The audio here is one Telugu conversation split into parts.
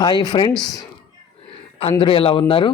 హాయ్ ఫ్రెండ్స్ అందరూ ఎలా ఉన్నారు?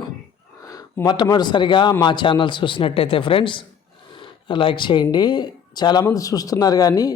మొట్టమొదటిసారిగా మా ఛానల్ చూసినట్టయితే ఫ్రెండ్స్ లైక్ చేయండి. చాలామంది చూస్తున్నారు కానీ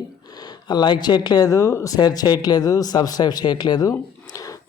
లైక్ చేయట్లేదు షేర్ చేయట్లేదు సబ్స్క్రైబ్ చేయట్లేదు.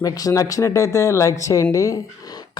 మీకు నచ్చినట్టయితే లైక్ చేయండి.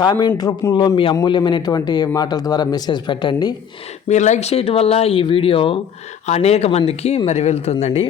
కామెంట్ రూపంలో మీ అమూల్యమైనటువంటి మాటల ద్వారా మెసేజ్ పెట్టండి. మీరు లైక్ చేయటం వల్ల ఈ వీడియో అనేక మందికి మరి వెళ్తుందండి.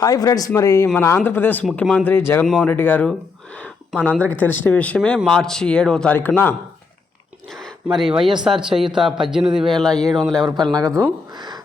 హాయ్ ఫ్రెండ్స్ మరి మన ఆంధ్రప్రదేశ్ ముఖ్యమంత్రి జగన్మోహన్ రెడ్డి గారు మనందరికీ తెలిసిన విషయమే మార్చి ఏడవ తారీఖున మరి వైఎస్ఆర్ చేయుత పద్దెనిమిది వేల ఏడు వందల యాభై రూపాయల నగదు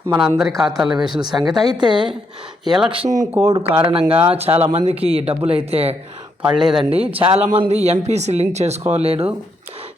మన అందరి ఖాతాలో వేసిన సంగతి. అయితే ఎలక్షన్ కోడ్ కారణంగా చాలామందికి డబ్బులు అయితే పడలేదండి. చాలామంది ఎంపీసీ లింక్ చేసుకోలేడు.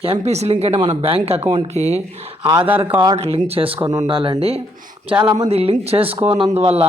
ఎంపీసీ లింక్ అంటే మన బ్యాంక్ అకౌంట్కి ఆధార్ కార్డ్ లింక్ చేసుకొని ఉండాలండి. చాలామంది లింక్ చేసుకోనందువల్ల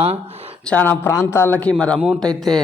చాలా ప్రాంతాలకి మరి అమౌంట్ అయితే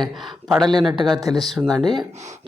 పడలేనట్టుగా తెలుస్తుందండి.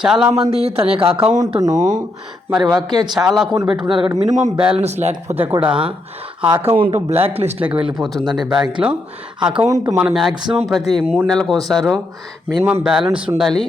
చాలామంది తన యొక్క అకౌంట్ను మరి ఒకే చాలా అకౌంట్ పెట్టుకున్నారు కాబట్టి మినిమం బ్యాలెన్స్ లేకపోతే కూడా ఆ అకౌంట్ బ్లాక్ లిస్ట్లోకి వెళ్ళిపోతుందండి బ్యాంక్లో అకౌంట్ మనం మ్యాక్సిమం ప్రతి మూడు నెలలకు ఒకసారో మినిమం బ్యాలెన్స్ ఉండాలి.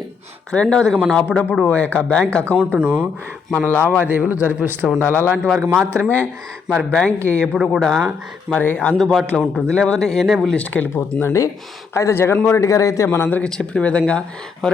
రెండవదిగా మనం అప్పుడప్పుడు ఆ యొక్క బ్యాంక్ అకౌంట్ను మన లావాదేవీలు జరిపిస్తూ ఉండాలి. అలాంటి వారికి మాత్రమే మరి బ్యాంక్ ఎప్పుడు కూడా మరి అందుబాటులో ఉంటుంది. లేకపోతే ఎనేబుల్ లిస్ట్కి వెళ్ళిపోతుందండి. అయితే జగన్మోహన్ రెడ్డి గారు అయితే మనందరికీ చెప్పిన విధంగా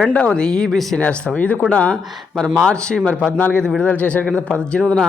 రెండవది ఈబీసీ నేస్తాం. ఇది కూడా మరి మార్చి మరి పద్నాలుగైదు విడుదల చేశారు. కింద పద్దెనిమిదిన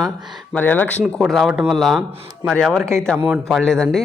మరి ఎలక్షన్ కోడ్ రావటం వల్ల మరి ఎవరికైతే అమౌంట్ పడలేదండి.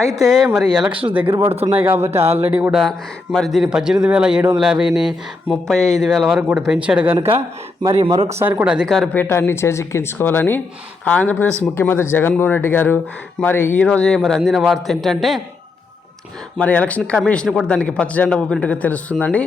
అయితే మరి ఎలక్షన్ దగ్గర పడుతున్నాయి కాబట్టి ఆల్రెడీ కూడా మరి దీన్ని పద్దెనిమిది వేల ఏడు వందల యాభైని ముప్పై ఐదు వేల వరకు కూడా పెంచాడు కనుక మరి మరొకసారి కూడా అధికార పీఠాన్ని చేజిక్కించుకోవాలని ఆంధ్రప్రదేశ్ ముఖ్యమంత్రి జగన్మోహన్ రెడ్డి గారు మరి ఈరోజే మరి అందిన వార్త ఏంటంటే మరి ఎలక్షన్ కమిషన్ కూడా దానికి పచ్చజెండా ఊపినట్టుగా తెలుస్తుందండి.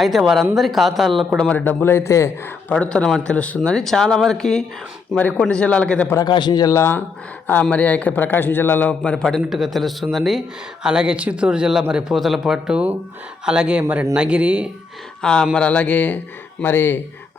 అయితే వారందరి ఖాతాల్లో కూడా మరి డబ్బులు అయితే పడుతున్నామని తెలుస్తుందండి. చాలా వరకు మరి కొన్ని జిల్లాలకైతే ప్రకాశం జిల్లా మరి ఇక్కడ ప్రకాశం జిల్లాలో మరి పడినట్టుగా తెలుస్తుందండి. అలాగే చిత్తూరు జిల్లా మరి పూతలపట్టు అలాగే మరి నగిరి మరి అలాగే మరి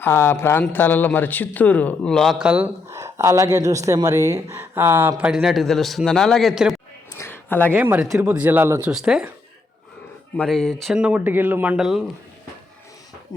ఆ ప్రాంతాలలో మరి చిత్తూరు లోకల్ అలాగే చూస్తే మరి పడినట్టుగా తెలుస్తుందని అలాగే తిరుపతి అలాగే మరి తిరుపతి జిల్లాలో చూస్తే మరి చిన్నగుట్టిగిల్లు మండల్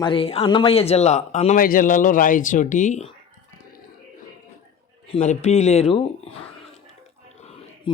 మరి అన్నమయ్య జిల్లా అన్నమయ్య జిల్లాలో రాయచోటి మరి పీలేరు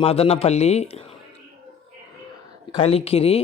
మదనపల్లి కలికిరి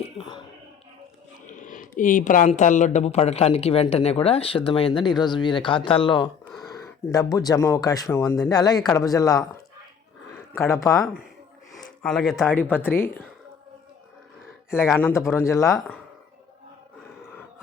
ఈ ప్రాంతాల్లో డబ్బు పడటానికి వెంటనే కూడా సిద్ధమైందండి. ఈరోజు వీరి ఖాతాల్లో డబ్బు జమ అవకాశం ఉందండి. అలాగే కడప జిల్లా కడప అలాగే తాడిపత్రి ఇలాగే అనంతపురం జిల్లా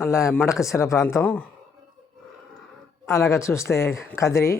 అలా మడకశిర ప్రాంతం అలాగ చూస్తే కదిరి